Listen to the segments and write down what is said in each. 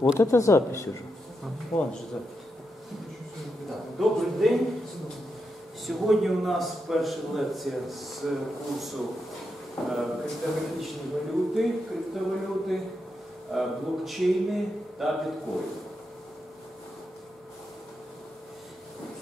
Вот это запись уже. Вон же запись. Так, Добрий день. Сьогодні у нас перша лекція з курсу е, криптографічні валюти, криптовалюти, е, блокчейни та біткоін.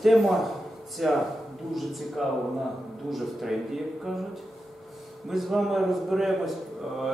Тема ця дуже цікава, вона дуже в тренді, як кажуть. Ми з вами розберемось,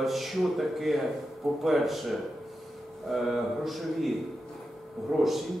е, що таке, по-перше, грошові гроші,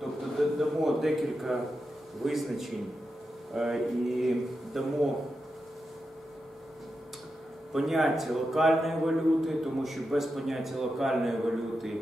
тобто дамо декілька визначень е, і дамо поняття локальної валюти, тому що без поняття локальної валюти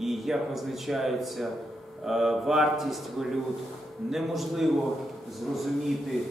і як визначається е, вартість валют, неможливо зрозуміти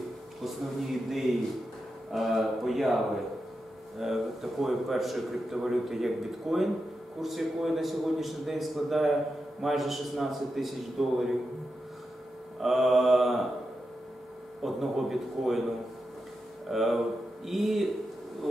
основні ідеї е, появи е, такої першої криптовалюти, як біткоін, курс якої на сьогоднішній день складає майже 16 тисяч доларів е, одного біткоїну. Е, І е,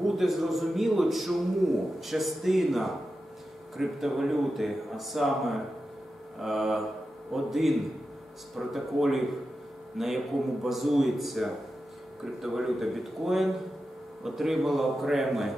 буде зрозуміло, чому частина криптовалюти, а саме один з протоколів, на якому базується криптовалюта біткоін, отримала окреме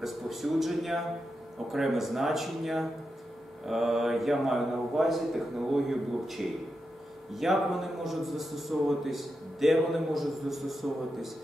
розповсюдження, окреме значення. Е, Я маю на увазі технологію блокчейн. Як вони можуть застосовуватись, де вони можуть застосовуватись,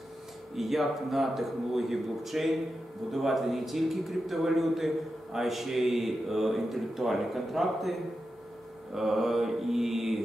і як на технології блокчейн будувати не тільки криптовалюти, а ще й е, інтелектуальні контракти е, і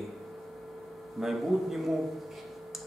в майбутньому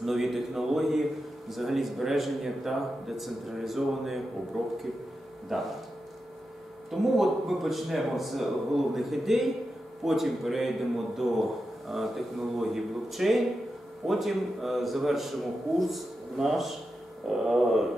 нові технології, взагалі збереження та децентралізованої обробки даних. Тому от ми почнемо з головних ідей, потім перейдемо до е, технології блокчейн, потім е, завершимо курс наш е,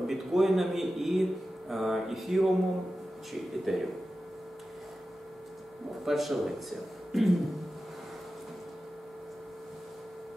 біткоїнами і е, ефіром чи етеріум. Перша лекція.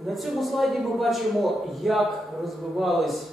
На цьому слайді ми бачимо, як розвивались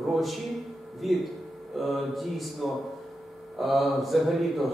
гроші від дійсно е, взагалі-то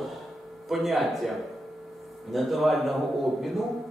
поняття натурального обміну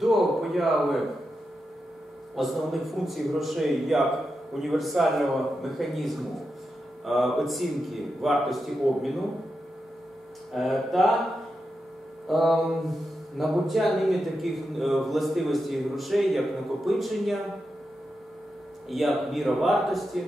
до появи основних функцій грошей як універсального механізму е, оцінки вартості обміну е, та ем, набуття ними таких е, властивостей грошей, як накопичення, як міра вартості.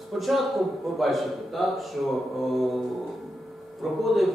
Спочатку ви бачите, так, що е, проходив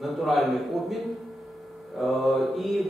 натуральний обмін, е, і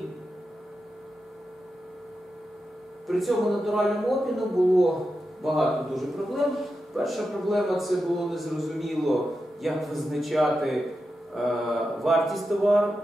при цьому натуральному обміну було багато дуже проблем. Перша проблема це було незрозуміло, як визначати е, вартість товару.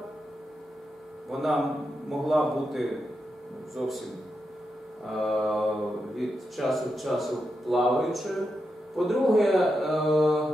Вона могла бути зовсім від часу до часу плаваючою. По-друге, е,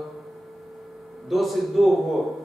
досить довго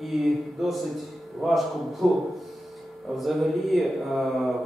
і досить важко було взагалі е,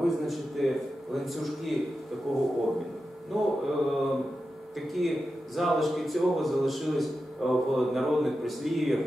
визначити ланцюжки такого обміну. Ну, е, такі залишки цього залишились в народних прислів'ях,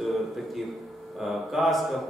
е, таких казках.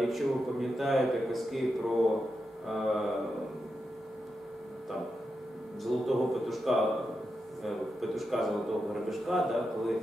Якщо ви пам'ятаєте казки про там, золотого петушка, петушка золотого грабежка, да, коли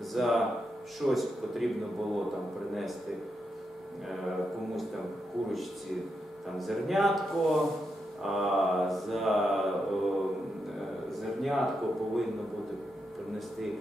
за щось потрібно було там принести е, комусь там курочці там, зернятко, а за е, е, зернятко повинно бути принести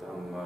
там,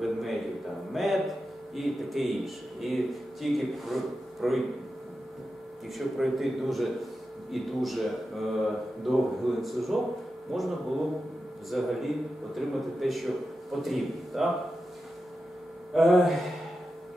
е, там, мед і таке інше. І тільки про, про, якщо пройти дуже і дуже е, довгий ланцюжок, можна було взагалі отримати те, що потрібно. Так? Е,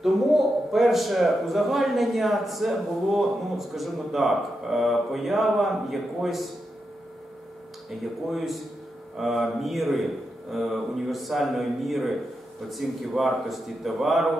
тому перше узагальнення це було, ну, скажімо так, е, поява якоїсь, якоїсь е, міри, е, універсальної міри оцінки вартості товару.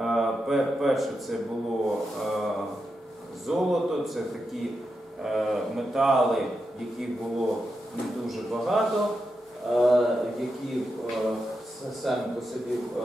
Е, перше це було е, золото, це такі е, метали, яких було не дуже багато, які е, самі по собі е,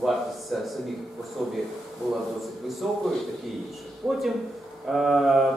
вартість са- самих по собі була досить високою таке інше. Потім е,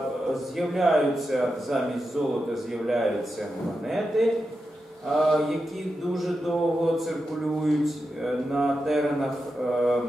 з'являються замість золота з'являються монети, е, які дуже довго циркулюють е, на теренах е, е,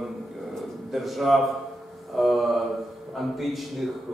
держав е, античних, е,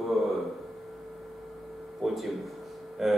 потім е,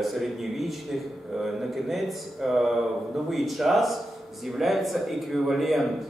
середньовічних. Е, На кінець е, в новий час з'являється еквівалент,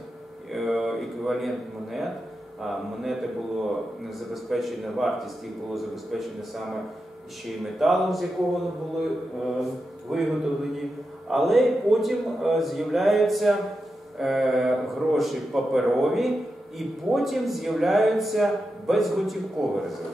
е, еквівалент монет. Монети було не забезпечена вартість, їх було забезпечено саме ще й металом, з якого вони були е, виготовлені. Але потім е, з'являються е, гроші паперові, і потім з'являються безготівкові резерви.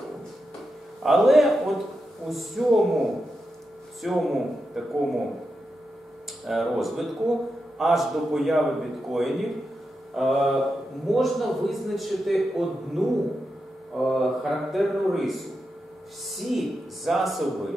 Але от у цьому, цьому такому е, розвитку, аж до появи біткоїнів, е, можна визначити одну е, характерну рису. Всі засоби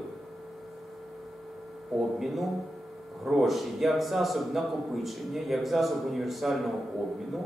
обміну, гроші, як засоб накопичення, як засоб універсального обміну,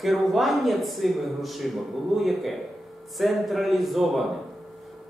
керування цими грошима було яке? Централізоване.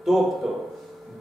Тобто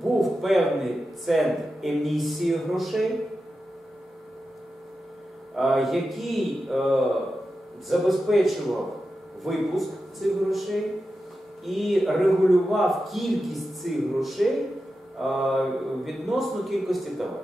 був певний центр емісії грошей, який е, забезпечував випуск цих грошей і регулював кількість цих грошей відносно кількості товарів.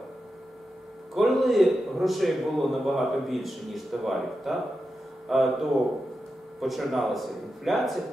Коли грошей було набагато більше, ніж товарів, то починалася інфляція,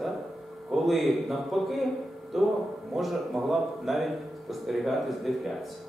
коли навпаки, то може, могла б навіть спостерігатись дефляція.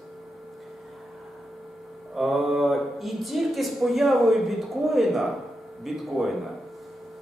Е, і тільки з появою біткоїна, біткоїна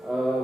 е,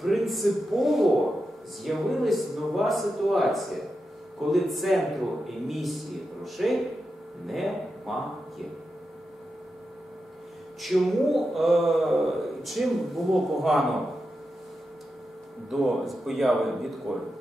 принципово з'явилась нова ситуація, коли центру емісії грошей немає. Чому, е, чим було погано до появи біткоїну?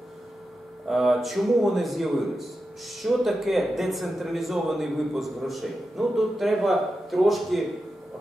Чому вони з'явились? Що таке децентралізований випуск грошей? Ну тут треба трошки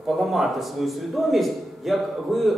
поламати свою свідомість, як ви, е,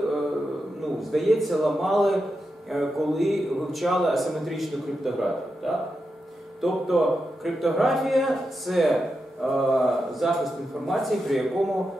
ну, здається, ламали, е, коли вивчали асиметричну криптографію. Так? Тобто криптографія це е, захист інформації, при якому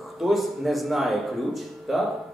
хтось не знає ключ, так?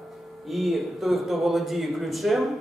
і той, хто володіє ключем,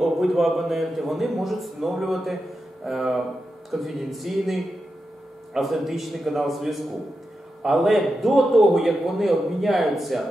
обидва абоненти, вони можуть встановлювати е, конфіденційний автентичний канал зв'язку. Але до того, як вони обміняються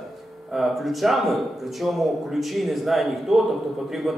е, ключами, причому ключі не знає ніхто, тобто потрібен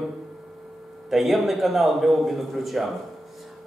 таємний канал для обміну ключами,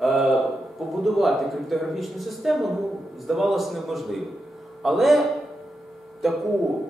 е, побудувати криптографічну систему ну, здавалося неможливо. Але таку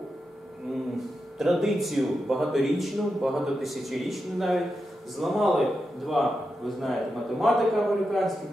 традицію багаторічну, багатотисячорічну навіть зламали два, ви знаєте, математика американських,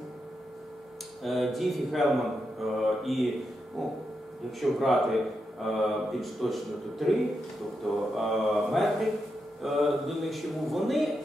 е, Діфі Хелман е, і, ну, якщо брати е, більш точно, то три, тобто Метрик до них ще був, вони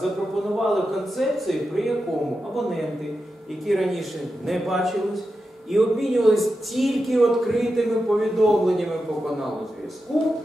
запропонували концепцію, при якому абоненти, які раніше не бачились, і обмінювались тільки відкритими повідомленнями по каналу зв'язку,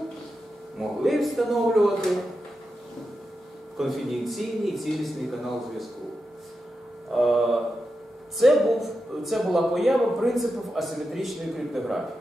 могли встановлювати конфіденційний цілісний канал зв'язку. Е, Це, це була поява принципів асиметричної криптографії.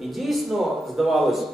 І дійсно, здавалось,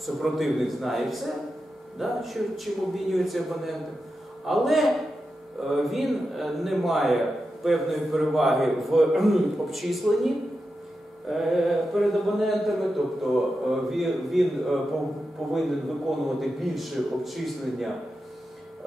супротивник знає все, да, що, чим обмінюються абоненти, але е, він е, не має певної переваги в обчисленні перед абонентами, тобто е, він, він е, повинен виконувати більше обчислення,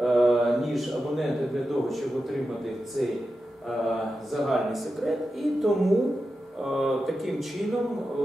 е, ніж абоненти для того, щоб отримати цей е, загальний секрет, і тому е, таким чином е,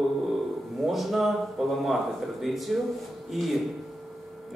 можна поламати традицію і,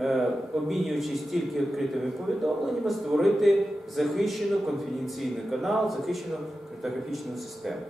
е, обмінюючись тільки відкритими повідомленнями, створити захищену конфіденційний канал, захищену криптографічну систему.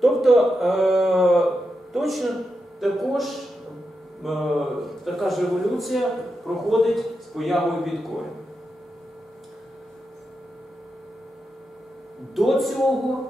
Тобто е, точно також е, така ж еволюція проходить з появою біткоїну. До цього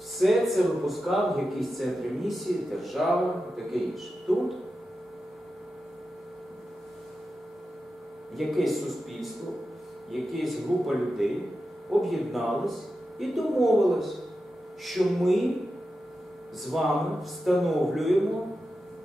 все це випускав якийсь центр місії, держава і таке інше. Тут якесь суспільство, якась група людей об'єднались і домовились, що ми з вами встановлюємо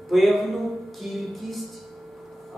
певну кількість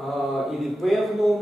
а, і певну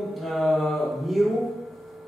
міру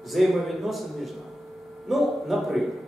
взаємовідносин між нами. Ну, наприклад,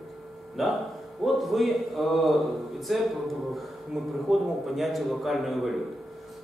да? от ви, е, це ми приходимо в поняття локальної валюти.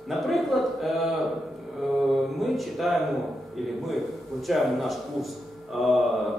Наприклад, е, е, ми читаємо, і ми вивчаємо наш курс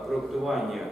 проєктування,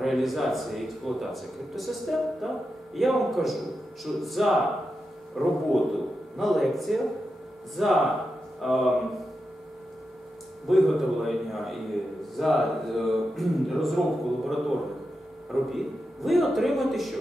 реалізації і експлуатації криптосистем. Так? Я вам кажу, що за роботу на лекціях, за е, виготовлення і за е, розробку лабораторних робіт, ви отримаєте що?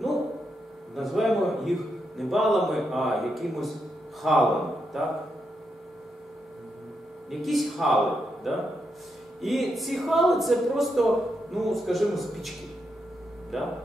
Ну, назвемо їх не балами, а якимось халами. так? Якісь хали. Да? І ці хали це просто, ну, скажімо, спічки. Да?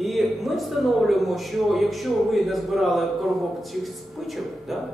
І ми встановлюємо, що якщо ви назбирали коробок цих спичок, да,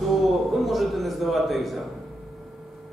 то ви можете не здавати екзамен.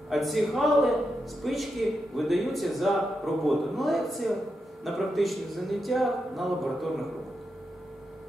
А ці хали, спички видаються за роботу на лекціях, на практичних заняттях, на лабораторних роботах.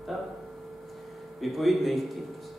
Так? Відповідна їх кількість.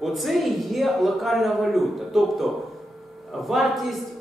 Оце і є локальна валюта. Тобто вартість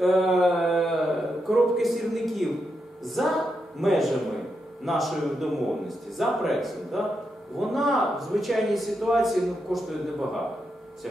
е- коробки сірників за межами нашої домовленості, за пресом, да? вона в звичайній ситуації ну, коштує небагато. Ця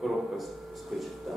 коробка спичок. Да?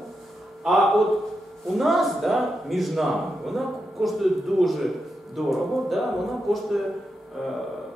А от у нас, да, між нами, вона коштує дуже дорого, да, вона коштує е,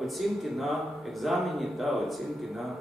оцінки на екзамені та оцінки на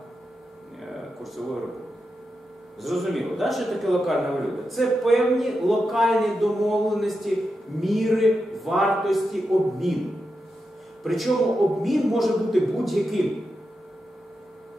е, курсової роботи. Зрозуміло, да, що таке локальна валюта? Це певні локальні домовленості, міри вартості обміну. Причому обмін може бути будь-яким.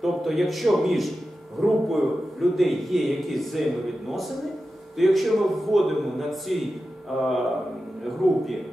Тобто, якщо між групою людей є якісь взаємовідносини, то якщо ми вводимо на цій е, групі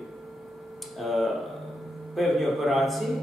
е, певні операції,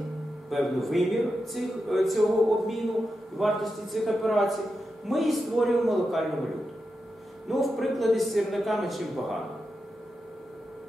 певний вимір цих, е, цього обміну, вартості цих операцій, ми і створюємо локальну валюту. Ну, в прикладі з сірниками чим погано.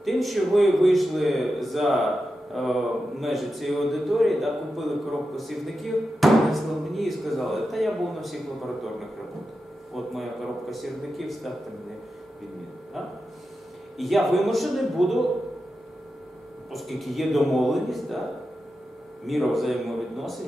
Тим, що ви вийшли за е, межі цієї аудиторії, купили коробку сірників, принесли мені і сказали, та я був на всіх лабораторних роботах. От моя коробка сірників, ставте мене відміну. Да? І я вимушений буду, оскільки є домовленість, да, міра взаємовідносин,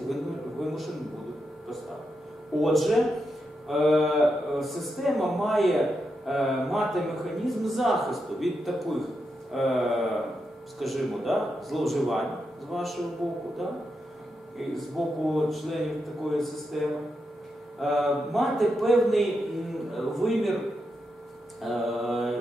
вимушений буду поставити. Отже, е, е, система має мати механізм захисту від таких, скажімо, да, зловживань з вашого боку, да, і з боку членів такої системи. Е, мати певний вимір е,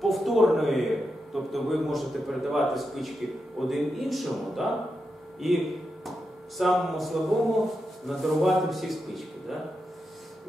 повторної, тобто ви можете передавати спички один іншому, да? і самому слабому надарувати всі спички. Да?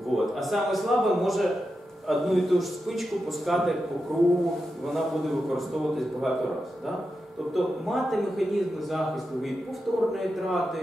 Вот. А саме слабе може одну і ту ж спичку пускати по кругу, вона буде використовуватись багато разів. Да? Тобто мати механізми захисту від повторної трати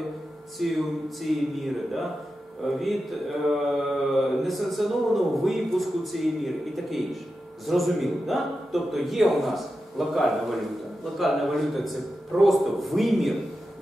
цієї, міри. Да? від е, несанкціонованого випуску цієї міри і таке інше. Зрозуміло, да? Тобто є у нас локальна валюта. Локальна валюта це просто вимір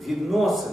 відносин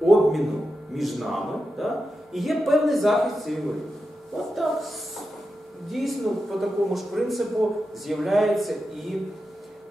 обміну між нами. Да? І є певний захист цієї валюти. От так дійсно по такому ж принципу з'являється і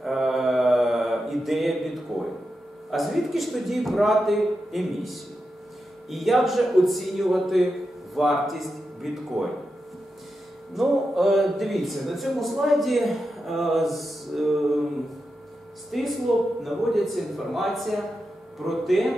е, ідея біткоїну. А звідки ж тоді брати емісію? І як же оцінювати вартість біткоїну? Ну, е, дивіться, на цьому слайді е, стисло наводиться інформація про те,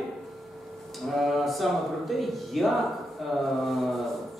е, саме про те, як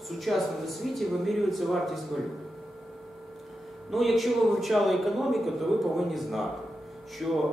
в сучасному світі вимірюється вартість валют. Ну, якщо ви вивчали економіку, то ви повинні знати, що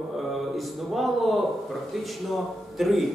існувало практично три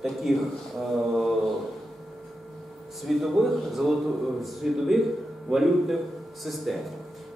таких світових, золото, світових валютних систем.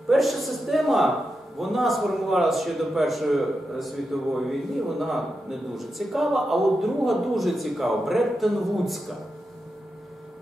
Перша система вона сформувалася ще до Першої е, світової війни, вона не дуже цікава, а от друга дуже цікава Бреттон-Вудська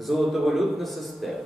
золотовалютна система.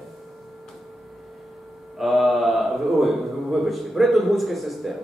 Ой, вибачте, Бреттон-Вудська система.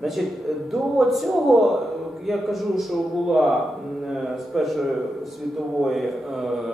Значить, До цього я кажу, що була е, з Першої світової е,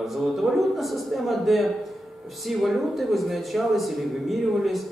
золотовалютна система, де всі валюти визначалися і вимірювалися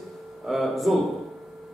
золотом.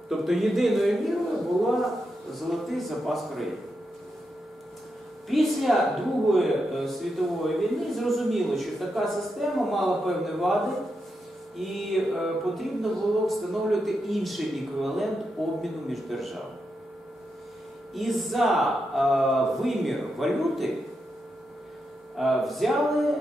Тобто єдиною мірою була золотий запас країни. Після Другої світової війни зрозуміло, що така система мала певні вади, і потрібно було встановлювати інший еквівалент обміну між державами. І за е, вимір валюти е, взяли е,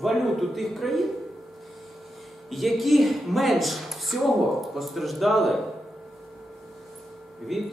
валюту тих країн, які менш всього постраждали від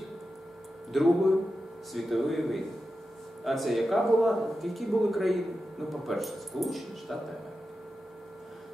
Другої світової війни. А це яка була? Які були країни? Ну, по-перше, Сполучені Штати Америки.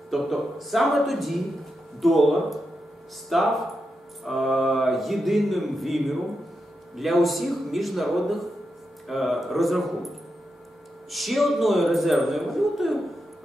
Тобто саме тоді долар став єдиним виміром для усіх міжнародних е, розрахунків. Ще одною резервною валютою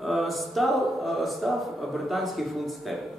е, став е, став британський фунт стерлінг,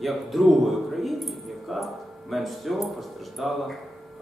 як другою країною, яка менш всього постраждала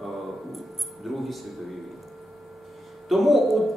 у Другій світовій війні. Тому у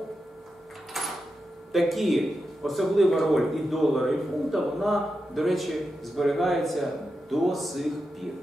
такі особлива роль і долара, і фунта, вона, до речі, зберігається до сих пір.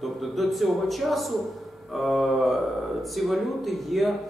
Тобто до цього часу е, ці валюти є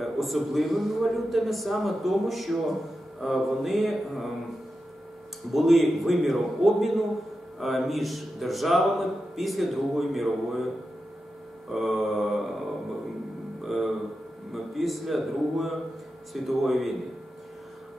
е, особливими валютами саме тому, що е, вони були виміром обміну між державами після Другої мірової після Другої світової війни.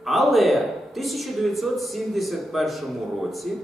Але в 1971 році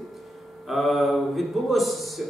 Е, Відбулася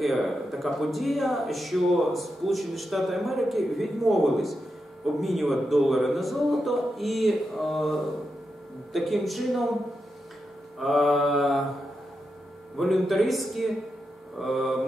е, така подія, що Сполучені Штати Америки відмовились обмінювати долари на золото і е, таким чином волюнтаристськи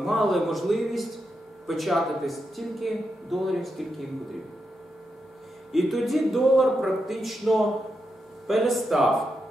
мали можливість печатати стільки доларів, скільки їм потрібно. І тоді долар практично перестав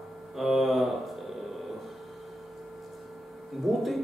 бути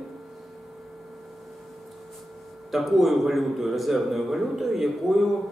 такою валютою, резервною валютою, якою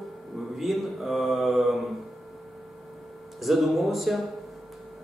він е, задумався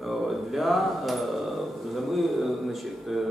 е, для е, значить, е,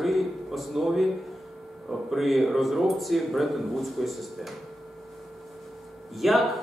при основі, при розробці Бреттон-Вудської системи. Як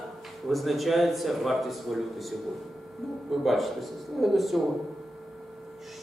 визначається вартість валюти сьогодні? Ну, Ви бачите, слайду з цього,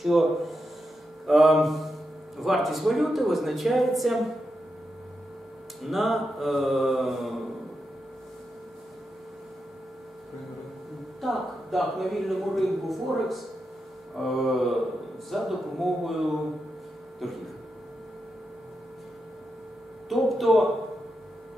що е, вартість валюти визначається на е, так, так, на вільному ринку Форекс е, за допомогою Тобто,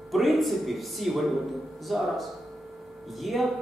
в принципі, всі валюти зараз є е,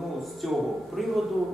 ну, з цього приводу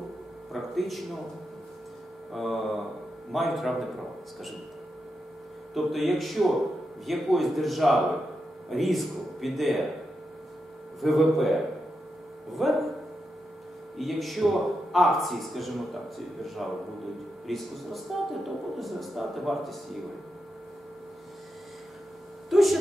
практично. Е, мають равне право, скажімо так. Тобто, якщо в якоїсь держави різко піде ВВП вверх, і якщо акції, скажімо так, цієї держави будуть різко зростати, то буде зростати вартість її валюти.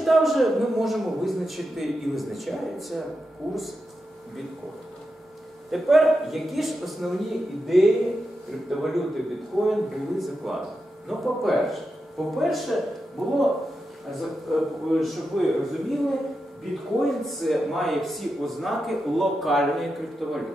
Точно так же ми можемо визначити і визначається курс біткоїну. Тепер, які ж основні ідеї криптовалюти біткоін були закладені? Ну, по-перше, по-перше, було, е, щоб ви розуміли, біткоін це має всі ознаки локальної криптовалюти.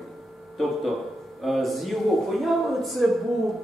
Тобто е, з його появою це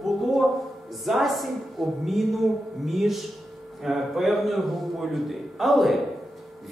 було засіб обміну між е, певною групою людей. Але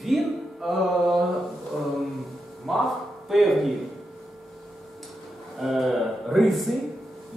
він е, е, мав певні е, риси,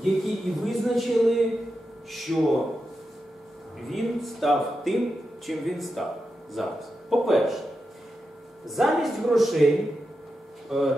які і визначили, що він став тим, чим він став зараз. По-перше, замість грошей, е,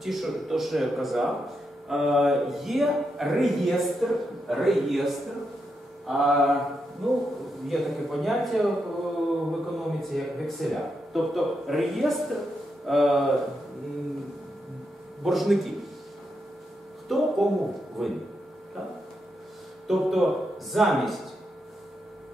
ті, що, то, що я казав, е, є реєстр, реєстр, ну, є таке поняття е, в економіці, як векселя. Тобто реєстр е, боржників. Хто кому винен. Тобто замість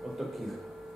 от таких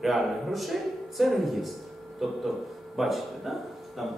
реальних грошей це реєстр. Тобто, бачите, да? там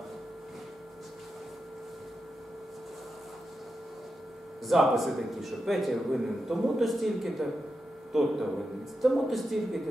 записи такі, що Петя винен тому-то стільки-то, тот-то винен тому-то стільки-то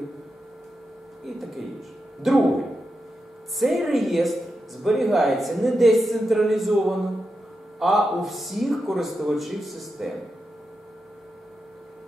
і таке інше. Друге, цей реєстр зберігається не десь централізовано, а у всіх користувачів системи.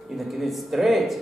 І на кінець третє,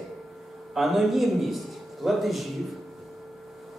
анонімність платежів,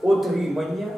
отримання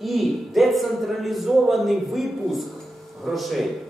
і децентралізований випуск грошей.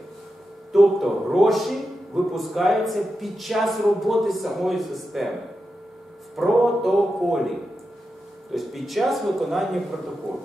Тобто гроші випускаються під час роботи самої системи в протоколі. Тобто під час виконання протоколу.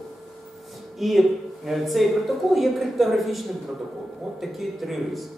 І е, цей протокол є криптографічним протоколом. От такі три риси.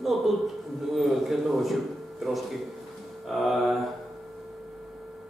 Ну тут е, для того, щоб трошки е,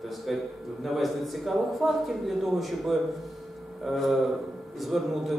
так сказати, навести цікавих фактів, для того, щоб е, звернути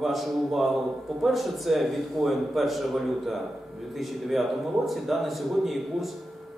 вашу увагу. По-перше, це біткоін, перша валюта у 2009 році. Да, на сьогодні є курс,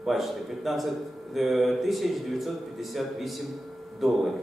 бачите, 15 е, тисяч 958 доларів.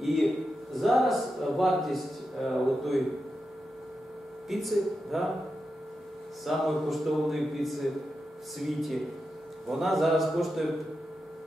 І зараз е, вартість е, отої піци, да, самої коштовної піци в світі, вона зараз коштує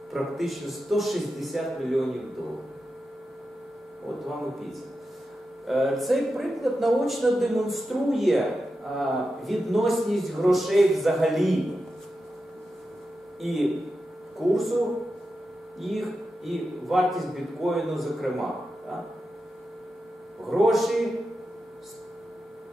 практично 160 мільйонів доларів. От вам і піца. Е, Цей приклад наочно демонструє відносність грошей взагалі і курсу їх, і вартість біткоїну, зокрема. Гроші,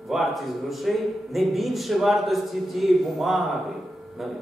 вартість грошей не більше вартості тієї бумаги,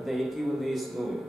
на якій вони існують.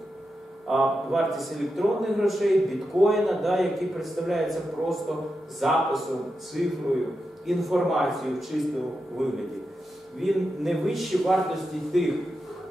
А вартість електронних грошей, біткоїна, да, який представляється просто записом, цифрою, інформацією в чистому вигляді, він не вищий вартості тих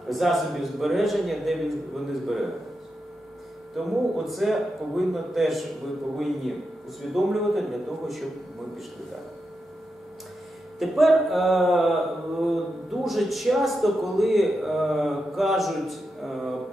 засобів збереження, де він, вони зберігаються. Тому оце повинно теж ви повинні усвідомлювати для того, щоб ми пішли далі. Тепер е, дуже часто, коли е, кажуть е,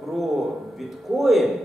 про біткоін,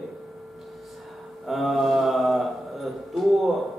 то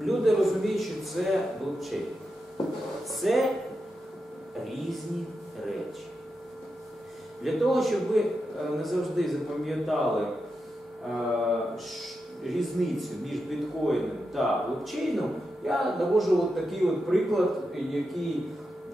люди розуміють, що це блокчейн. Це різні речі. Для того, щоб ви не завжди запам'ятали різницю між біткоїном та блокчейном, я навожу от такий от приклад, який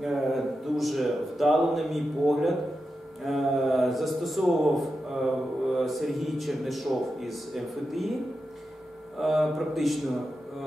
е, дуже вдало, на мій погляд, е, застосовував е, Сергій Чернишов із МФТІ е, практично е,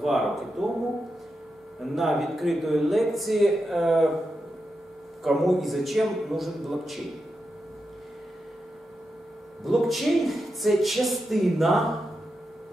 два роки тому на відкритої лекції е, Кому і зачем нужен блокчейн? Блокчейн це частина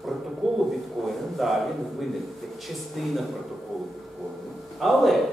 протоколу біткоїну. Да, він виник як частина протоколу біткоїну. Але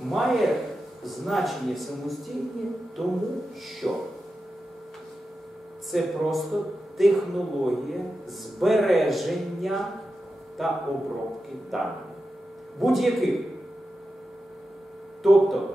має значення самостійне, тому що це просто технологія збереження та обробки даних. Будь-яких. Тобто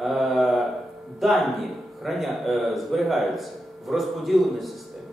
е, дані храня, е, зберігаються в розподіленій системі.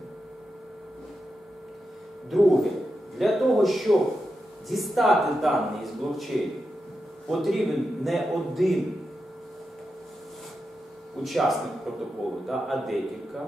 Друге, для того, щоб дістати дані із блокчейну, потрібен не один учасник протоколу, да, а декілька.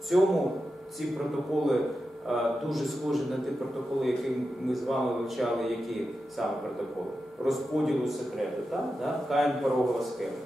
В цьому ці протоколи е, дуже схожі на ті протоколи, які ми з вами вивчали, які саме протоколи розподілу секрету, так? Да? Каїн порогова схема.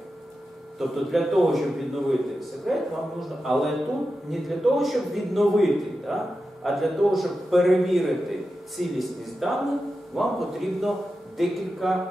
Тобто для того, щоб відновити секрет, вам потрібно, але тут не для того, щоб відновити, да? а для того, щоб перевірити цілісність даних, вам потрібно декілька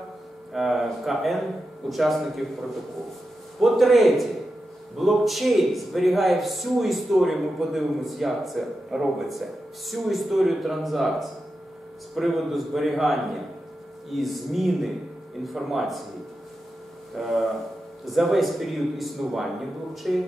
е, КН учасників протоколу. По-третє, блокчейн зберігає всю історію, ми подивимось, як це робиться, всю історію транзакцій з приводу зберігання і зміни інформації е, за весь період існування блокчейну.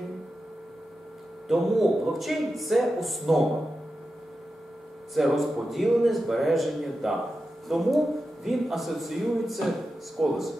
Тому блокчейн це основа. Це розподілене збереження даних. Тому він асоціюється з колесом.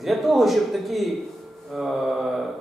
Для того, щоб такий е,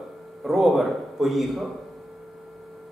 ровер поїхав,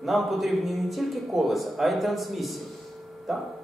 нам потрібні не тільки колеса, а й трансмісії. Так?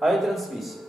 А й трансмісії.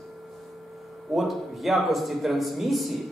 От в якості трансмісії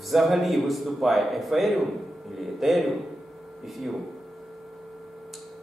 взагалі виступає Еферіум, або Етеріум, Ефірум.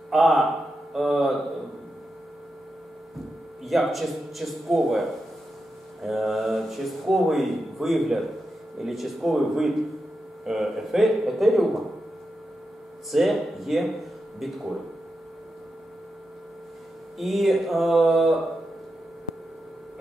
А е, як часткове, е, частковий вигляд або частковий вид е, Етеріума це є біткоін. І е,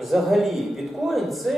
взагалі біткоін це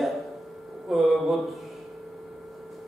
е, от,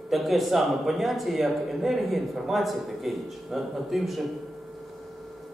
таке саме поняття, як енергія, інформація, таке інше, на, на тим же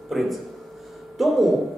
принципах. Тому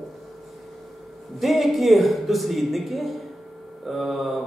деякі дослідники е,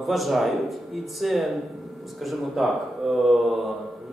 вважають, і це, скажімо так, е,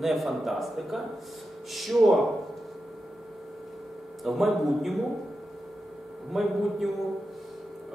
не фантастика, що в майбутньому в майбутньому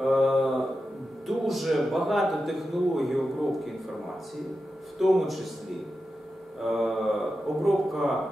е, дуже багато технологій обробки інформації, в тому числі обробка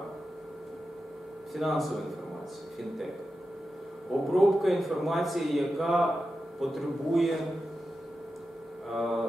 фінансової інформації, фінтек, обробка інформації, яка потребує е,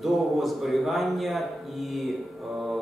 довгого зберігання і е,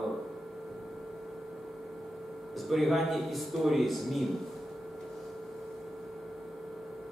зберігання історії змін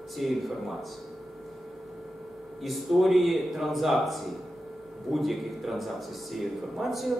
цієї інформації. Історії транзакцій, будь-яких транзакцій з цією інформацією,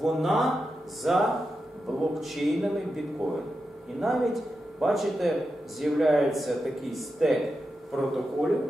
вона за блокчейнами біткоін. І навіть, бачите, з'являється такий стек протоколів,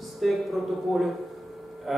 стек протоколів е,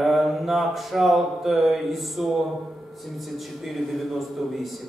на кшалт ISO 7498,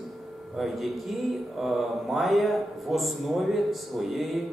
е, який е, має в основі своєї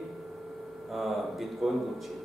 біткоін блокчейн.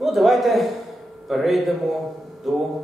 Ну, давайте перейдемо до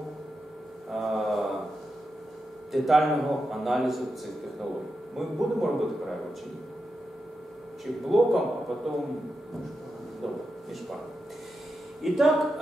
детального аналізу цих технологій. Ми будемо робити перерву чи ні? Чи блоком, а потім добре, між парами. І так,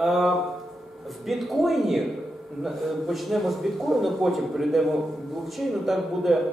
в біткоїні, почнемо з біткоїну, потім перейдемо в блокчейну, так буде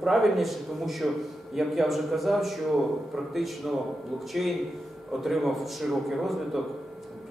правильніше, тому що як я вже казав, що практично блокчейн отримав широкий розвиток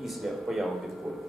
після появи біткоїну.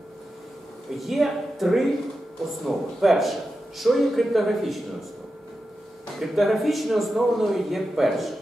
Є три основи. Перше, що є криптографічною основою? Криптографічною основою є перше.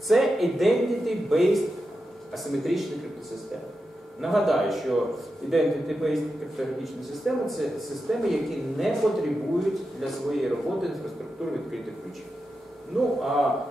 Це Identity-Based асиметрична криптосистема. Нагадаю, що Identity-Based криптографічні системи це системи, які не потребують для своєї роботи інфраструктури відкритих ключів. Ну, а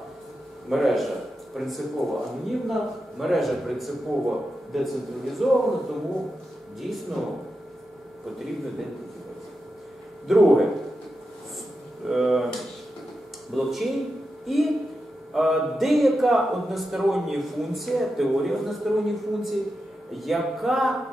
мережа принципово анонімна, мережа принципово децентралізована, тому дійсно потрібно ідентифікувати. Друге, е, блокчейн і е, деяка одностороння функція, теорія односторонніх функцій, яка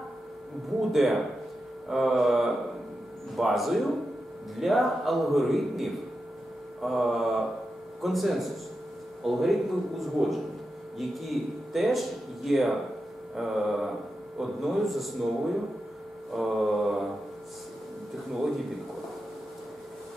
буде е, базою для алгоритмів консенсусу, алгоритмів узгодження, які теж є одною з основою технології біткоін.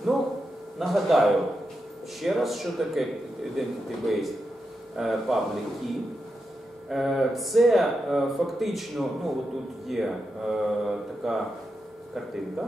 Ну, нагадаю ще раз, що таке Identity-Based е, Public Key. Е, це е, фактично, ну тут є така картинка,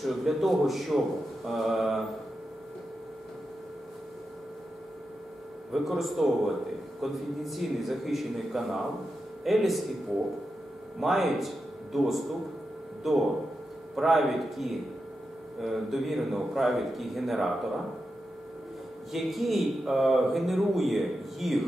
що для того, щоб використовувати конфіденційний захищений канал, Еліс і ПОП мають доступ до правідки, е, довіреного правідки генератора, який е, генерує їх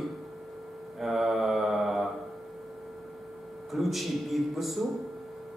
е, ключі підпису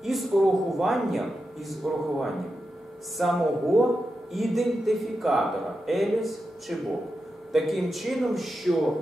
із урахуванням, із урахуванням самого ідентифікатора Еліс чи БОП. Таким чином, що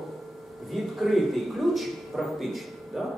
відкритий ключ практично да,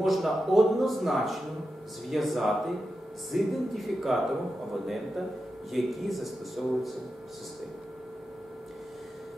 можна однозначно зв'язати з ідентифікатором абонента, які застосовуються в системі.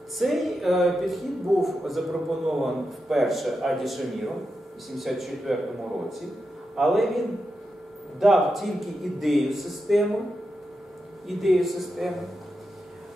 Цей е, підхід був запропонований вперше Аді Шаміром у 1984 році, але він дав тільки ідею системи, ідею системи.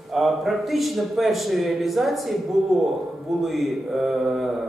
А практично перші реалізації було, були е,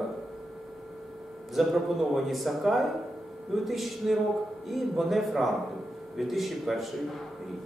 запропоновані Сакай 2000 рік і Боне Франклін 2001 рік.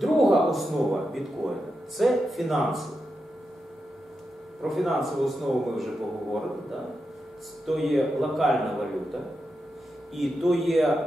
Друга основа біткоїна це фінансова. Про фінансову основу ми вже поговорили. Да? То є локальна валюта, і то є е,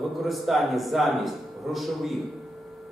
використання замість грошових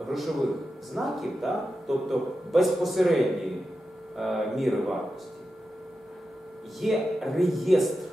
грошових знаків, да? тобто безпосередньої е, міри вартості, є реєстр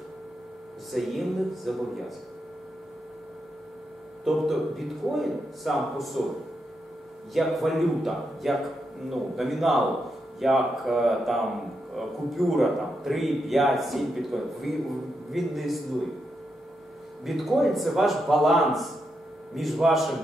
взаємних зобов'язань. Тобто біткоін сам по собі, як валюта, як ну, номінал, як е, там е, купюра там, 3, 5, 7 біткоїнів, він, не існує. Біткоін це ваш баланс між вашим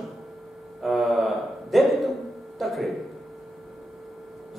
е, дебітом та кредитом.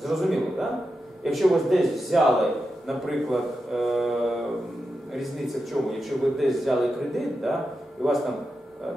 Зрозуміло, так? Якщо ви десь взяли, наприклад, е, різниця в чому, якщо ви десь взяли кредит, да, і у вас там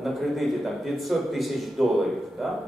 на кредиті там, 500 тисяч доларів, да,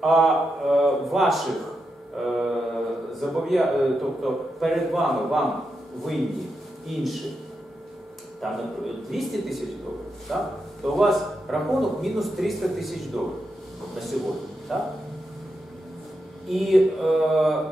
а е, ваших е, е, тобто перед вами вам винні інші там, наприклад, 200 тисяч доларів, так, то у вас рахунок мінус 300 тисяч доларів на сьогодні. Так? І е,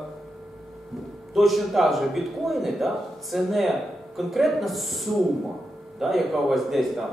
точно так же біткоїни да, це не конкретна сума, да, яка у вас десь там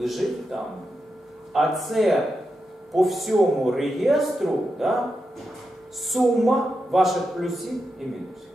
лежить, там, а це по всьому реєстру да, сума ваших плюсів і мінусів.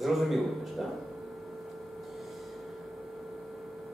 Зрозуміло теж, так? Да?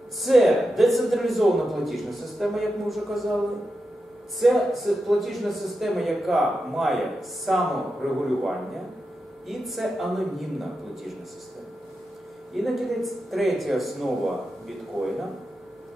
Це децентралізована платіжна система, як ми вже казали. Це платіжна система, яка має саморегулювання, і це анонімна платіжна система. І на кінець третя основа біткоїна,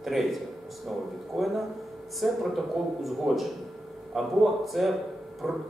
третя основа біткоїна це протокол узгодження, або це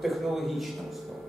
технологічна основа.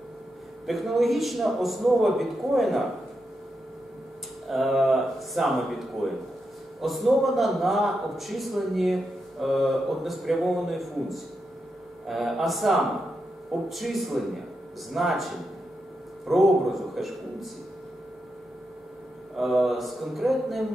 Технологічна основа біткоїна, е, саме біткоїна, основана на обчисленні е, односпрямованої функції. Е, а саме обчислення значення прообразу хеш-функції з конкретним,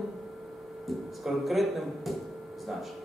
з конкретним значенням.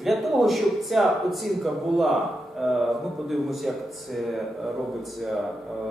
Для того, щоб ця оцінка була, е, ми подивимося, як це робиться е,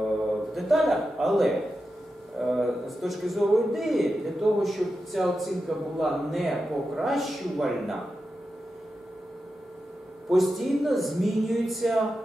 в деталях, але Е, з точки зору ідеї, для того, щоб ця оцінка була не покращувальна, постійно змінюється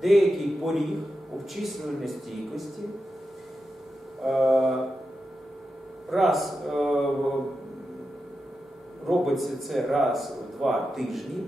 деякий поріг обчислювальної стійкості. Е, раз е, робиться це раз в два тижні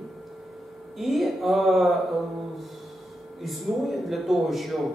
і існує для того, щоб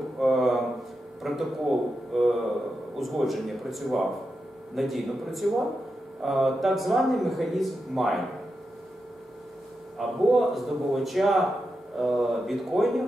протокол е, узгодження працював, надійно працював, е, так званий механізм майна або здобувача е, біткоїнів,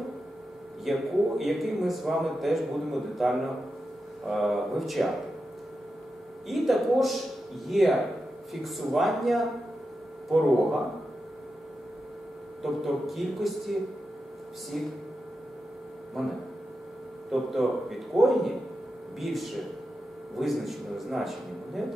який ми з вами теж будемо детально вивчати. І також є фіксування порога, тобто кількості всіх монет. Тобто в біткоїні більше визначеного значення монет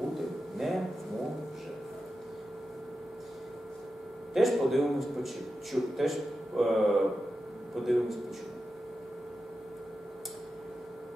бути не може. Теж подивимось почу. Теж е, подивимось почу.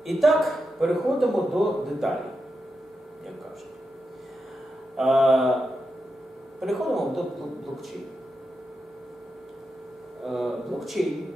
І так, переходимо до деталей, переходимо до блокчейну. Е, блокчейн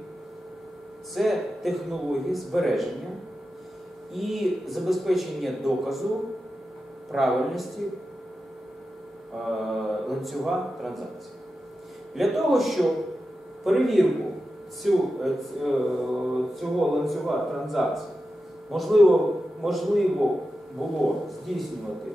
це технології збереження і забезпечення доказу правильності ланцюга транзакцій. Для того, щоб перевірку е, е, цього ланцюга транзакцій можливо, було здійснювати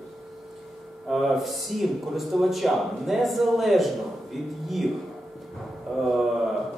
всім користувачам незалежно від їх е,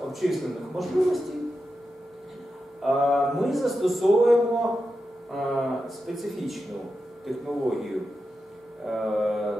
обчислювальних можливостей, е, ми застосовуємо е, специфічну технологію, е,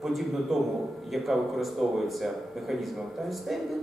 подібну тому, яка використовується механізмом timestamping,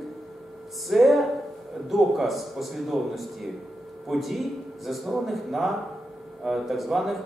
це доказ послідовності подій, заснованих на е, так званих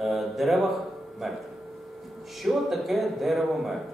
е, деревах мертвих. Що таке дерево мертве?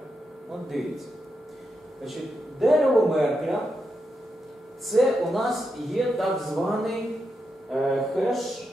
От дивіться. Значить, Дерево мертвя це у нас є так званий е, хеш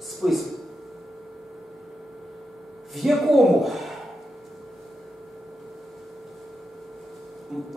список, в якому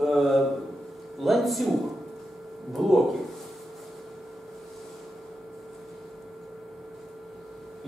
е, ланцюг блоків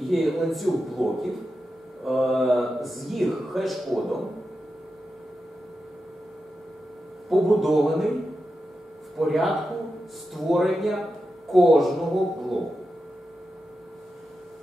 є ланцюг блоків е, з їх хеш-кодом побудований в порядку створення кожного блоку.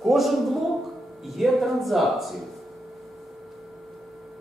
Кожен блок є транзакцією,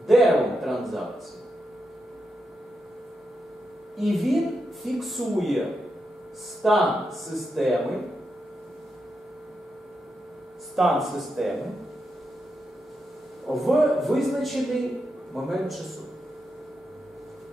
деревом транзакції. І він фіксує стан системи, стан системи в визначений момент часу.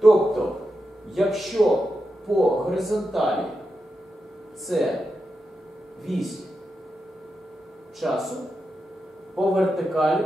Тобто, якщо по горизонталі це вісь часу, по вертикалі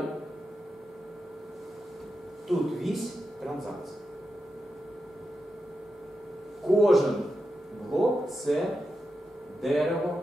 тут вісь транзакції. Кожен блок це дерево.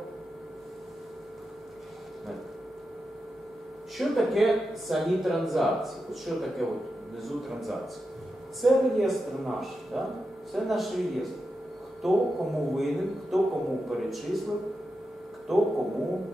Що таке самі транзакції? От що таке от внизу транзакції? Це реєстр наш, да? це наш реєстр. Хто кому винен, хто кому перечислив, хто кому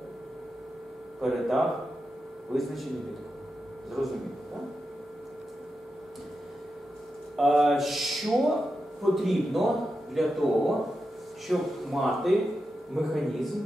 передав визначені біткоін. Зрозуміло, так? А що потрібно для того, щоб мати механізм?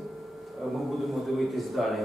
Ми будемо дивитись далі,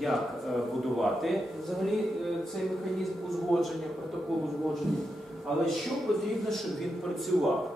як е, будувати взагалі е, цей механізм узгодження, протокол узгодження. Але що потрібно, щоб він працював?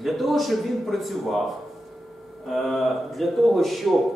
Для того, щоб він працював, е, для того, щоб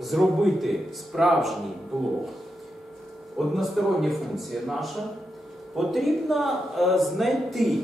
зробити справжній блок, одностороння функція наша, потрібно знайти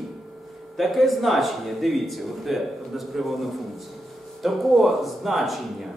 таке значення. Дивіться, от де односприводна функція. Такого значення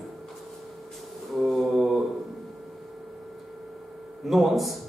нонс,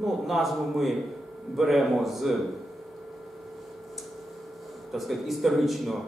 ну, назву ми беремо з так сказати, історично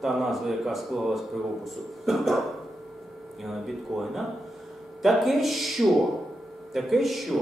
та назва, яка склалась при опису е, біткоїна, таке що, таке що?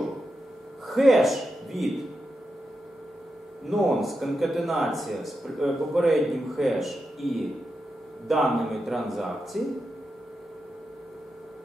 Хеш від нонс конкатенація з е, попереднім хеш і даними транзакцій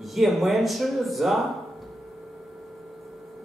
є меншою за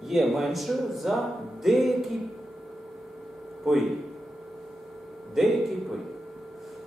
є меншою за деякий поріг. Деякий поріг.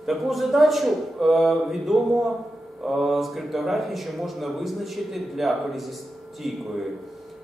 Таку задачу е, відомо е, з криптографії, що можна визначити для колізістійкої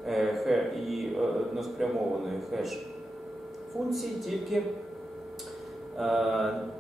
е, і е, односпрямованої хеш функції тільки е,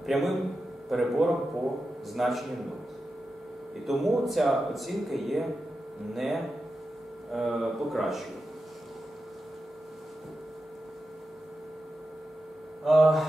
прямим перебором по значенню нот. І тому ця оцінка є не е, покращою. Е,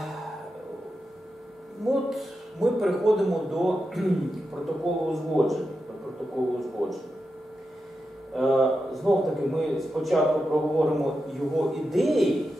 От ми переходимо до протоколу узгодження. До протоколу узгодження. Е, Знов таки, ми спочатку проговоримо його ідеї,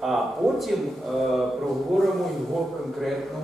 а потім е, проговоримо його конкретну,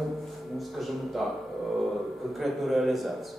ну скажімо так, конкретну реалізацію.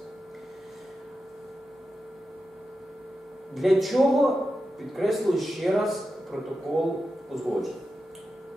Для чого підкреслюю ще раз протокол узгодження?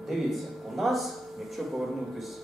Дивіться, у нас, якщо повернутися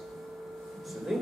сюди,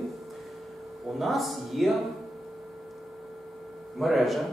у нас є мережа,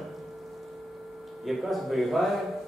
яка зберігає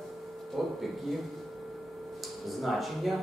от такі значення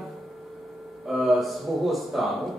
е, свого стану.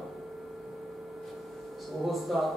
Свого стану.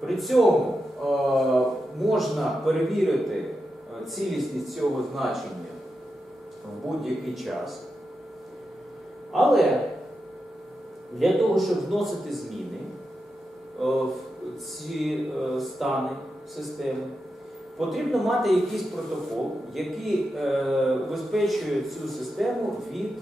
При цьому е, можна перевірити цілісність цього значення в будь-який час. Але для того, щоб вносити зміни е, в ці е, стани системи, потрібно мати якийсь протокол, який убезпечує цю систему від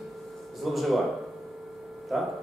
зловживання. Так?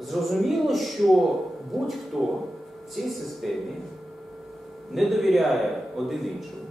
Зрозуміло, що будь-хто в цій системі не довіряє один іншому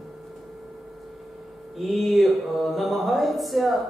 і е, намагається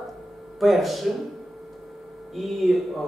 першим і е,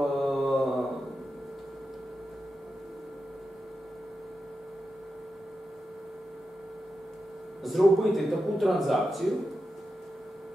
зробити таку транзакцію,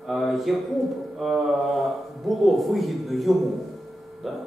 е, яку б е, було вигідно йому да?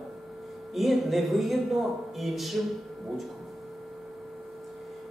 і невигідно іншим будь-кому.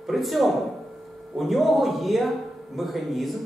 При цьому у нього є механізм,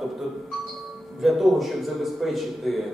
тобто для того, щоб забезпечити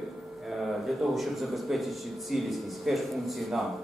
е, для того, щоб забезпечити цілісність хеш-функції нам,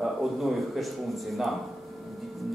е, одної хеш-функції нам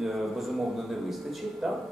е, безумовно не вистачить. Так?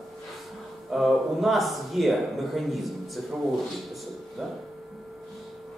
У нас є механізм цифрового підпису. Так?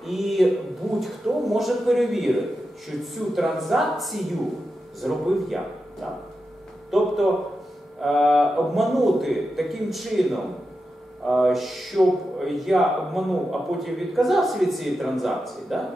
І будь-хто може перевірити, що цю транзакцію зробив я. Так? Тобто обманути таким чином, е, щоб я обманув, а потім відказався від цієї транзакції, да?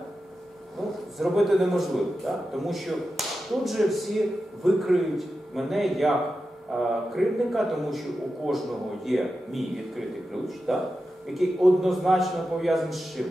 ну, зробити неможливо. Да? Тому що тут же всі викриють мене як е, кривдника, тому що у кожного є мій відкритий ключ, да? який однозначно пов'язаний з чим?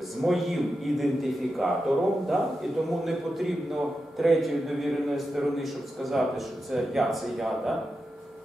З моїм ідентифікатором, да? і тому не потрібно третьої довіреної сторони, щоб сказати, що це я, це я. Да?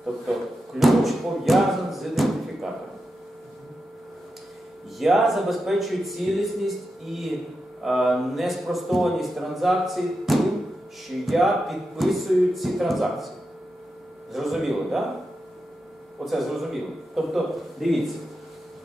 Тобто ключ пов'язаний з ідентифікатором. Я забезпечую цілісність і е, неспростованість транзакцій тим, що я підписую ці транзакції. Зрозуміло, так? Да? Оце зрозуміло. Тобто, дивіться,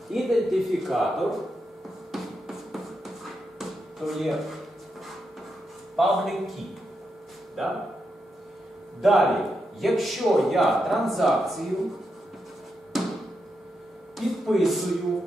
ідентифікатор то є public key. Да? Далі, якщо я транзакцію підписую,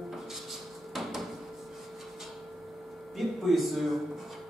підписую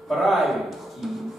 private key,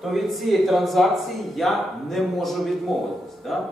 то від цієї транзакції я не можу відмовитись. Да?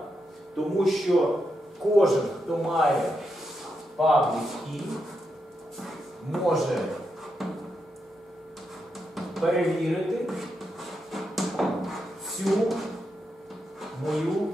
Тому що кожен, хто має public key, може перевірити цю мою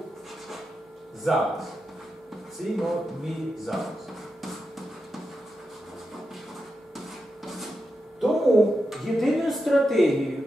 запис. Цей мій запис. Тому єдиною стратегією,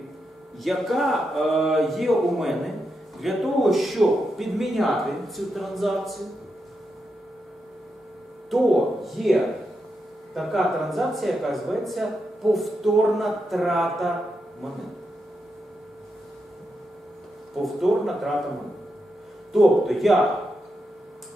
яка е, є у мене для того, щоб підміняти цю транзакцію, то є така транзакція, яка зветься повторна трата монет. Повторна трата монет. Тобто я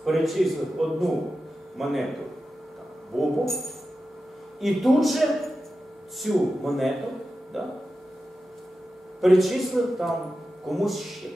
перечислив одну монету Бобу, і тут же цю монету да, перечислив там комусь ще.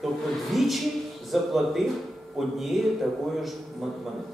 Тобто двічі заплатив однією такою ж монетою.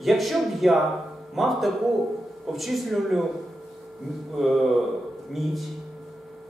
Якщо б я мав таку обчислювальну е, ніч,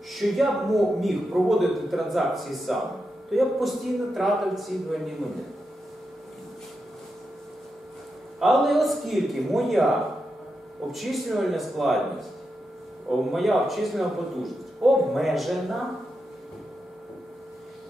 що я б міг проводити транзакції сам, то я б постійно тратив ці двойні монети. Але оскільки моя обчислювальна складність, моя обчислювальна потужність обмежена,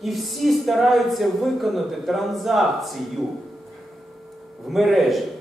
і всі стараються виконати транзакцію в мережі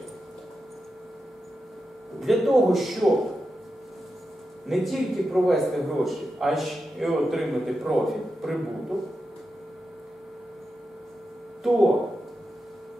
для того, щоб не тільки провести гроші, а й отримати профіт, прибуток, то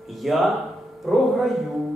я програю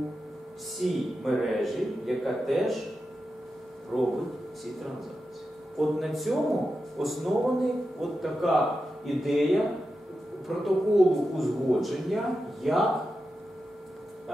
всій мережі, яка теж робить ці транзакції. От на цьому основана от така ідея протоколу узгодження, як, е,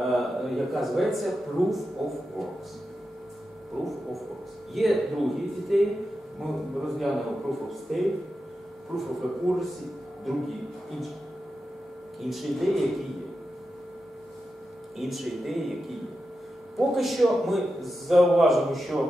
яка зветься Proof of Works. Proof of Works. Є другі ідеї, ми розглянемо Proof of State, Proof of Accuracy, другі інші Інші ідеї, які є. Інші ідеї, які є. Поки що ми зауважимо, що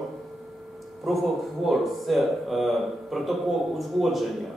Proof of Work – це е, протокол узгодження,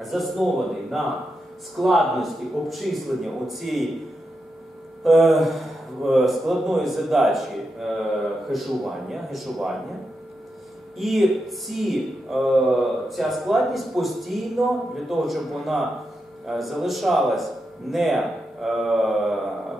заснований на складності обчислення оцієї е, складної задачі хешування, хешування. І ці, е, ця складність постійно, для того, щоб вона е, залишалась не е,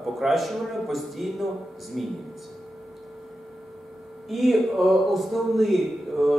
покращувальною, постійно змінюється. І е, основне е,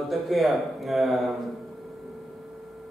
таке е,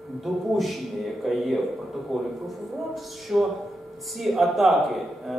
допущення, яке є в протоколі Proof of що ці атаки е,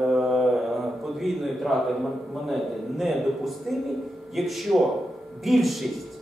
подвійної трати монети недопустимі, якщо більшість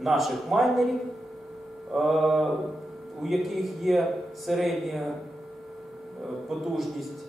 наших майнерів, е, у яких є середня е, потужність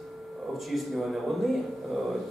обчислювання, вони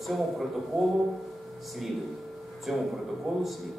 цьому протоколу слідують. Цьому протоколу слідують.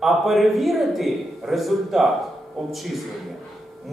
А перевірити результат обчислення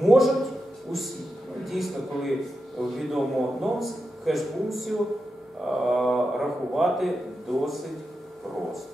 можуть усі. Ну, Дійсно, коли відомо нонс, хеш-функцію рахувати досить просто.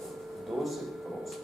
Досить просто.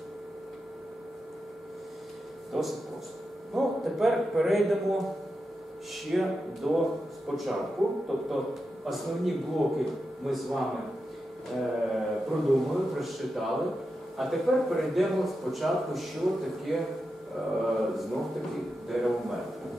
Досить просто. Ну, тепер перейдемо ще до спочатку. Тобто основні блоки ми з вами е, продумали, прочитали. А тепер перейдемо спочатку, що таке е, знов-таки дерево мертве.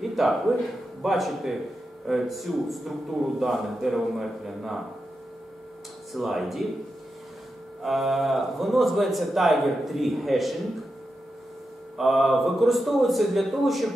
І так, ви бачите е, цю структуру даних мертве на слайді. Е, воно зветься Tiger Tree Hashing. Е, використовується для того, щоб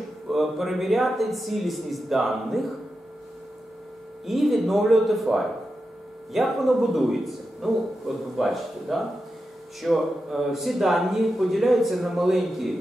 перевіряти цілісність даних і відновлювати файл. Як воно будується? Ну, от ви бачите, да? що всі дані поділяються на маленькі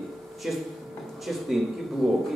частинки, блоки,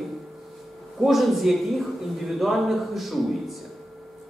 кожен з яких індивідуально хешується.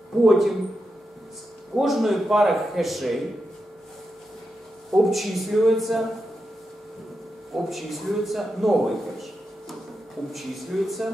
Потім з кожної пари хешей обчислюється, обчислюється новий хеш. Обчислюється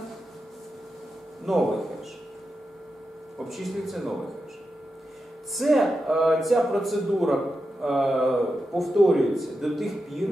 новий хеш. Обчислюється новий хеш. Це, е, Ця процедура е, повторюється до тих пір,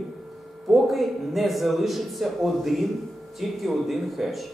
поки не залишиться один, тільки один хеш.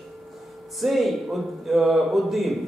Цей е, один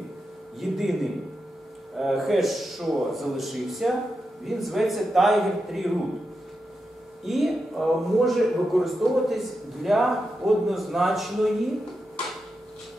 єдиний хеш, що залишився, він зветься Tiger Tree Root. І може використовуватись для однозначної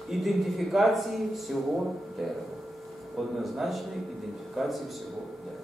ідентифікації всього дерева. Однозначної ідентифікації всього дерева.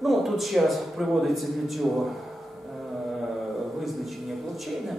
Ну, тут ще раз приводиться для цього е, визначення блокчейна.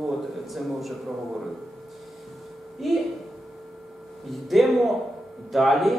От, це ми вже проговорили. І йдемо далі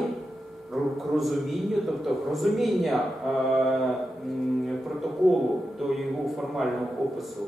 к розумінню, тобто розуміння е, протоколу до його формального опису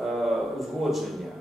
е, узгодження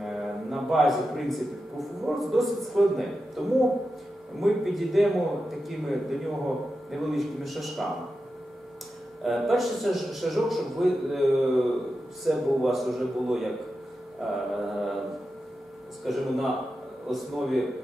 е, на базі принципів Proof of Works досить складне. Тому ми підійдемо такими до нього невеличкими шажками. Е, перший шажок, щоб ви е, все у вас вже було як, е, скажімо, на основі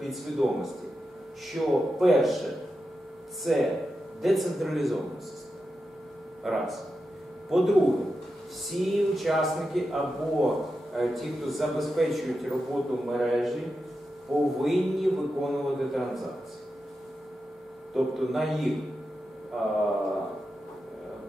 підсвідомості, що перше це децентралізована система. Раз. По-друге, всі учасники або ті, хто забезпечують роботу мережі, повинні виконувати транзакції. Тобто на їх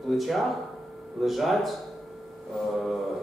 плечах лежать,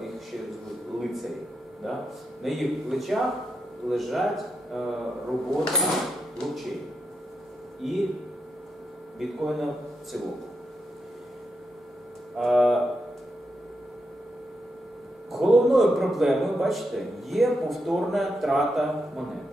їх ще лицарі, да? на їх плечах лежать а, робота блокчейну і біткоїна в цілому. А, Головною проблемою, бачите, є повторна трата монет.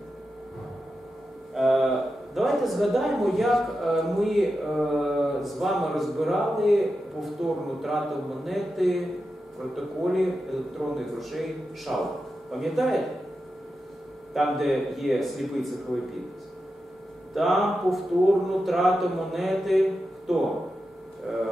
Е, давайте згадаємо, як е, ми е, з вами розбирали повторну трату монети протоколі електронних грошей ШАУ. Пам'ятаєте? Там, де є сліпий цифровий підпис. Там повторну трату монети хто е,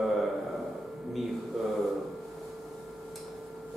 міг е,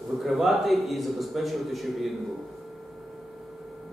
викривати і забезпечувати, щоб не було.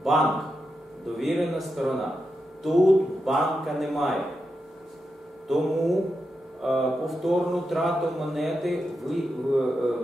Банк довірена сторона. Тут банка немає. Тому е, повторну трату монети ви, е,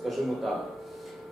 скажімо так,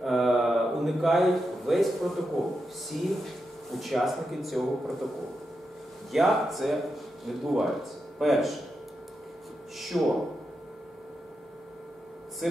е, уникають весь протокол, всі учасники цього протоколу. Як це відбувається? Перше, що це е,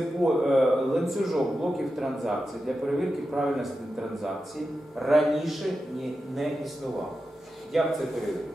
ланцюжок блоків транзакцій для перевірки правильності транзакцій раніше не існував. Як це перевірити?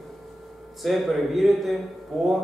Це перевірити по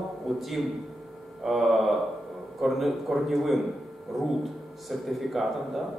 тим е, корнівим root сертифікатам, да?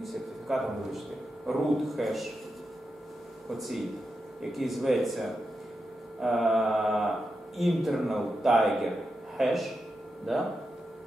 не, сертифікатам, вибачте, root хеш, оцій, який зветься е, internal tiger hash, да?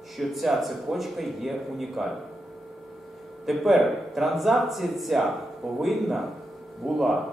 що ця цепочка є унікальною. Тепер транзакція ця повинна була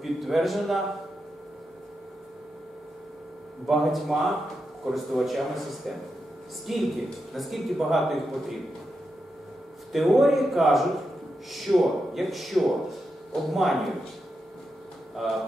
підтверджена багатьма користувачами системи. Скільки? Наскільки багато їх потрібно? В теорії кажуть, що якщо обманюють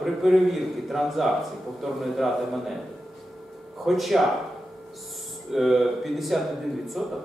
при перевірці транзакцій повторної драти монети, хоча 51%,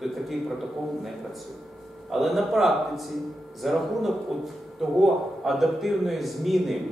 то такий протокол не працює. Але на практиці, за рахунок того адаптивної зміни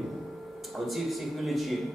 оцих всіх величин,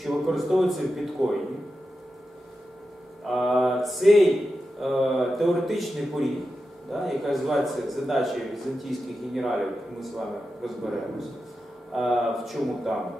що використовуються в біткоїні, цей е, теоретичний поріг, яка називається задача візантійських генералів, ми з вами розберемось, в чому там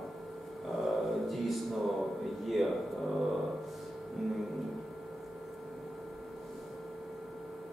е, дійсно є. Е,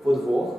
подвох.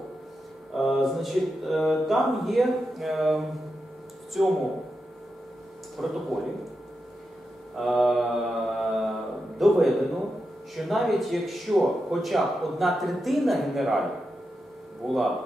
Значить, Там є в цьому протоколі доведено, що навіть якщо хоча б одна третина генералів була,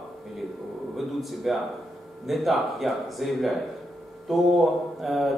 ведуть себе не так, як заявляють, то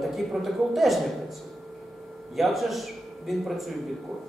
такий протокол теж не працює. Як же ж він працює в біткоїні?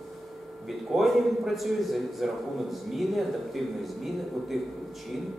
В біткоїні він працює за, за рахунок зміни, адаптивної зміни у тих причин,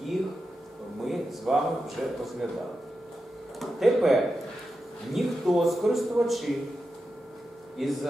яких ми з вами вже розглядали. Тепер ніхто з користувачів із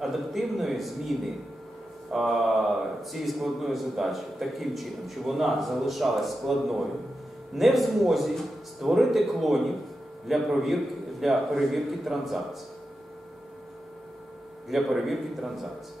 адаптивної зміни цієї складної задачі таким чином, щоб вона залишалась складною, не в змозі створити клонів для, провірки, для перевірки транзакцій для перевірки транзакцій.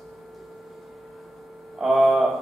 А,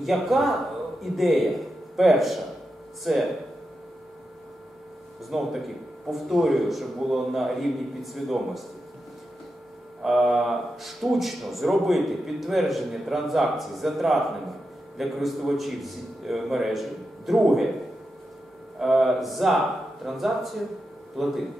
Яка ідея? Перша, це, знов таки, повторюю, щоб було на рівні підсвідомості, штучно зробити підтвердження транзакцій затратними для користувачів е, мережі. Друге, за транзакцію платити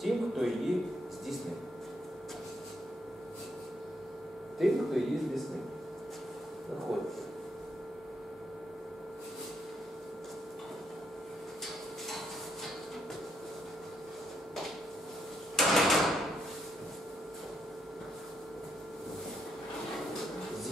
тим, хто її здійснив. Тим, хто її здійснив. Заходьте.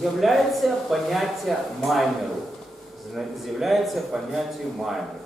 З'являється поняття майнеру. З'являється поняття майнеру.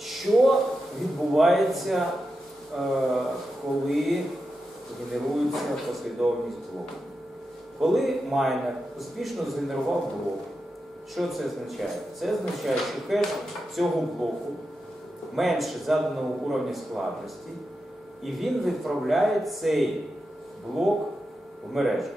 Що відбувається, е, коли генерується послідовність блоків? Коли майнер успішно згенерував блок, що це означає? Це означає, що хеш цього блоку менше заданого уровня складності, і він відправляє цей блок в мережу.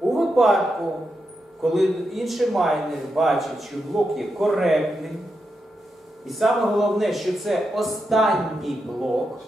У випадку, коли інший майнер бачить, що блок є коректним, і саме головне, що це останній блок,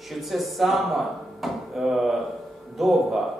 що це сама е, довга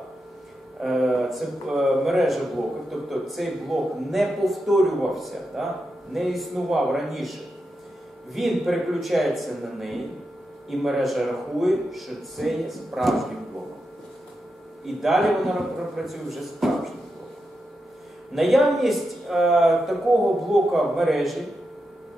е, це е, мережа блоків, тобто цей блок не повторювався, да, не існував раніше. Він переключається на неї, і мережа рахує, що це є справжнім блоком. І далі вона працює вже справжнім блоком. Наявність е, такого блока в мережі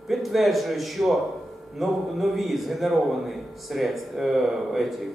підтверджує, що нові згенеровані средств, е, еті,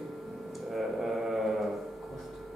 е,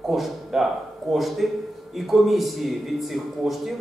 кошти, да, кошти, і комісії від цих коштів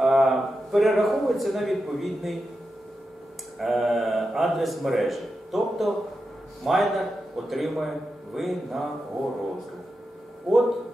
е, перераховуються на відповідний е, адрес мережі. Тобто майнер отримує винагороду. От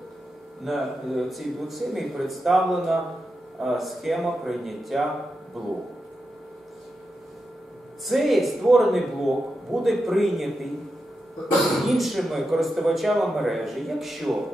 на е, цій блоксимі представлена е, схема прийняття блоку. Цей створений блок буде прийнятий іншими користувачами мережі, якщо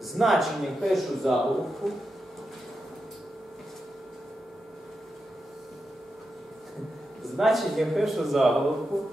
значення хешу заголовку значення хешу заголовку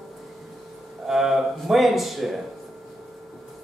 менше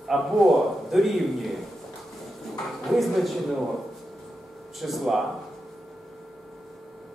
або дорівнює визначеного числа,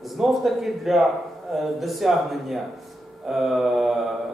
знов таки для е, досягнення е,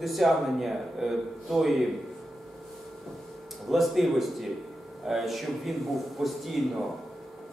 досягнення е, тої властивості, е, щоб він був постійно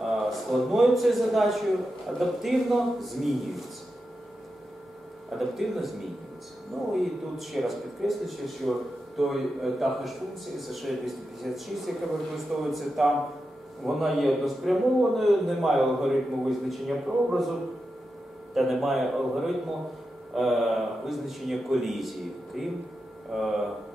е, складною цією задачею, адаптивно змінюється. Адаптивно змінюється. Ну і тут ще раз підкреслюючи, що той та хеш-функція США 256, яка використовується там, вона є односпрямованою, немає алгоритму визначення прообразу та немає алгоритму е, визначення колізії, крім е,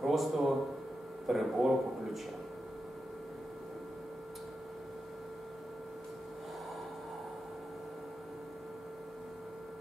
просто перебору по ключам.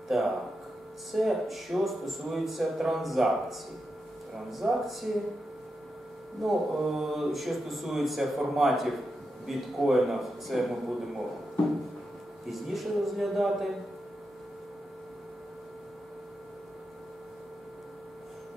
Так, це що стосується транзакцій. Транзакції, ну, е, що стосується форматів біткоїнів, це ми будемо пізніше розглядати.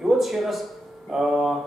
І от ще раз е, е,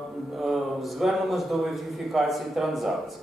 звернемось до верифікації транзакцій.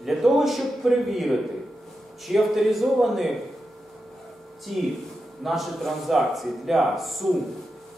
Для того, щоб перевірити, чи авторизовані ті наші транзакції для сум,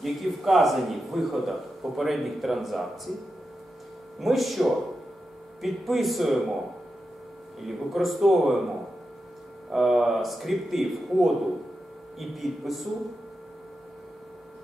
які вказані в виходах попередніх транзакцій, ми що? Підписуємо і використовуємо е, скрипти входу і підпису.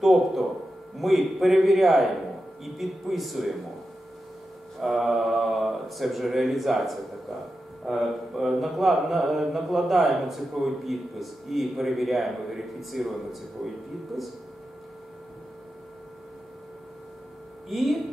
Тобто ми перевіряємо і підписуємо, е, це вже реалізація така. Е, е, е, Накладаємо цифровий підпис і перевіряємо, верифіцируємо цифровий підпис. І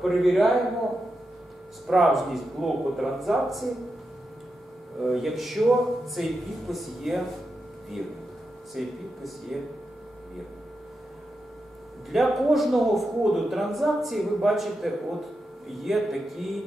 перевіряємо справжність блоку транзакцій, якщо цей підпис є вірним. Цей підпис є вірним. Для кожного входу транзакції ви бачите, от є такий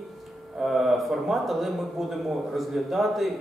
формат, але ми будемо розглядати е,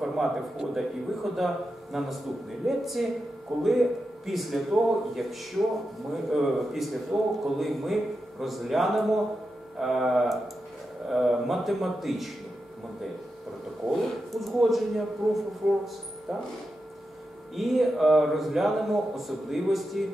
формати входу і виходу на наступній лекції, коли після того, якщо ми е, після того, коли ми розглянемо е, е, математичну модель протоколу узгодження Proof of Works, так? і е, розглянемо особливості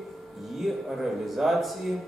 її реалізації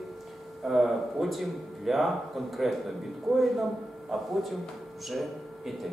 е, потім для конкретно біткоїном, а потім вже іти.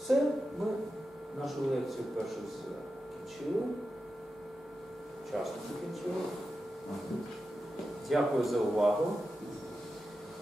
Все, ми нашу лекцію першу закінчили. Вчасно закінчили. Дякую за увагу.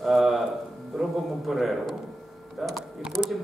Е, Робимо перерву. І потім